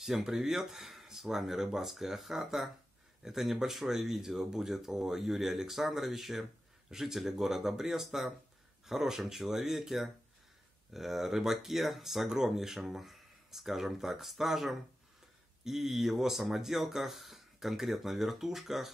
Всем привет! С вами Рыбацкая хата. Это небольшое видео будет о Юрии Александровиче, жителе города Бреста, хорошем человеке, э, рыбаке с огромнейшим, скажем так, стажем и его самоделках, конкретно вертушках,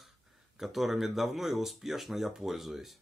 которыми давно и успешно я пользуюсь.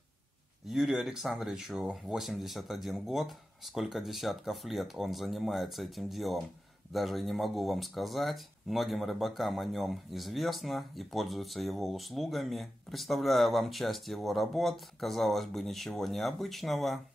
Юрию Александровичу 81 год. Сколько десятков лет он занимается этим делом – даже не могу вам сказать. Многим рыбакам о нем известно и пользуются его услугами. Представляю вам часть его работ. Казалось бы, ничего необычного.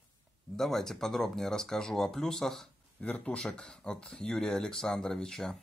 Давайте подробнее расскажу о плюсах вертушек от Юрия Александровича.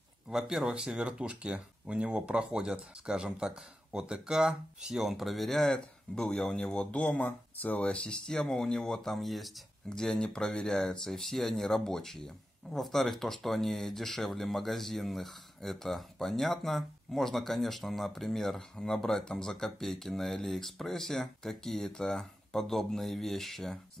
Во-первых, все вертушки у него проходят, скажем так, ОТК. Все он проверяет. Был я у него дома. Целая система у него там есть, где они проверяются. И все они рабочие. Во-вторых, то, что они дешевле магазинных, это понятно. Можно, конечно, например, набрать там за копейки на Алиэкспрессе какие-то подобные вещи, э,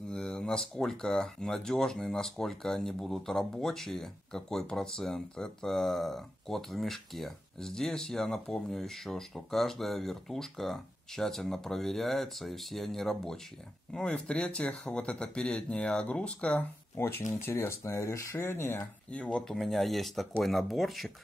насколько надежные, насколько они будут рабочие, какой процент, это кот в мешке. Здесь я напомню еще, что каждая вертушка тщательно проверяется и все они рабочие. Ну и в-третьих, вот эта передняя огрузка, очень интересное решение. И вот у меня есть такой наборчик.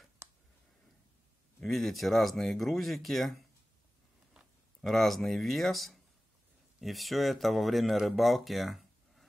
Видите, разные грузики, разный вес. И все это во время рыбалки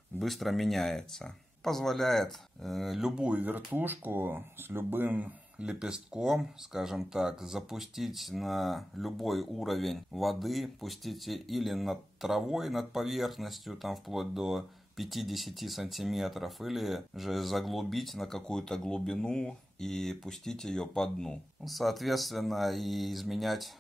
быстро меняется. Позволяет э, любую вертушку с любым лепестком, скажем так, запустить на любой уровень воды, пустите или над травой, над поверхностью, там вплоть до 50 сантиметров, или же заглубить на какую-то глубину и пустить ее по дну. Соответственно, и изменять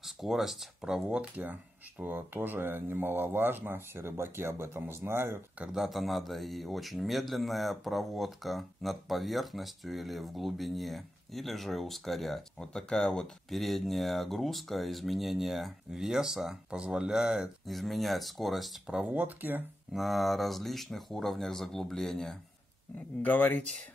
скорость проводки, что тоже немаловажно, все рыбаки об этом знают. Когда-то надо и очень медленная проводка над поверхностью или в глубине, или же ускорять. Вот такая вот передняя грузка, изменение веса позволяет изменять скорость проводки на различных уровнях заглубления. Говорить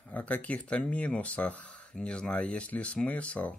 о каких-то минусах, не знаю, есть ли смысл.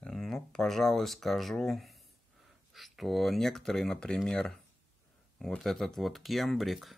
Ну, пожалуй, скажу, что некоторые, например, вот этот вот кембрик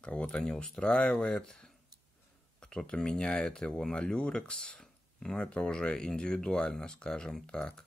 кого-то не устраивает, кто-то меняет его на люрекс, но это уже индивидуально, скажем так.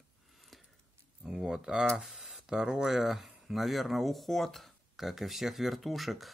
Вот. А второе, наверное, уход, как и всех вертушек,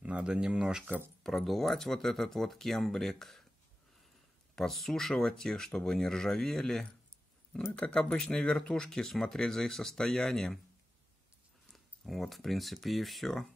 надо немножко продувать вот этот вот кембрик, подсушивать их, чтобы не ржавели. Ну и как обычные вертушки, смотреть за их состоянием. Вот, в принципе, и все.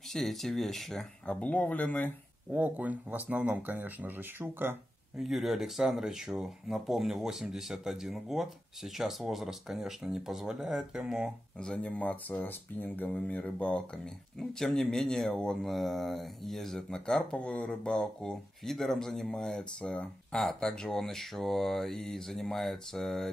Все эти вещи обловлены окунь, в основном, конечно же, щука. Юрию Александровичу, напомню, 81 год. Сейчас возраст, конечно, не позволяет ему заниматься спиннинговыми рыбалками. Ну, тем не менее, он э, ездит на карповую рыбалку, фидером занимается. А, также он еще и занимается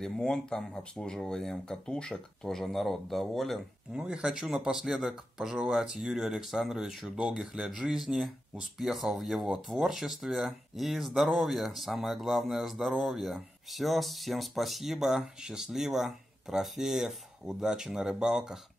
ремонтом, обслуживанием катушек. Тоже народ доволен. Ну и хочу напоследок пожелать Юрию Александровичу долгих лет жизни, успехов в его творчестве и здоровья. Самое главное здоровье. Все, всем спасибо, счастливо, трофеев, удачи на рыбалках.